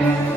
Mm-hmm.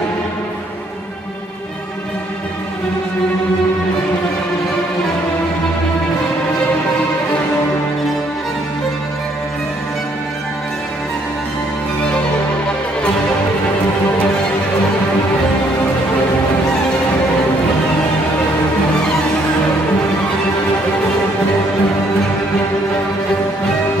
Música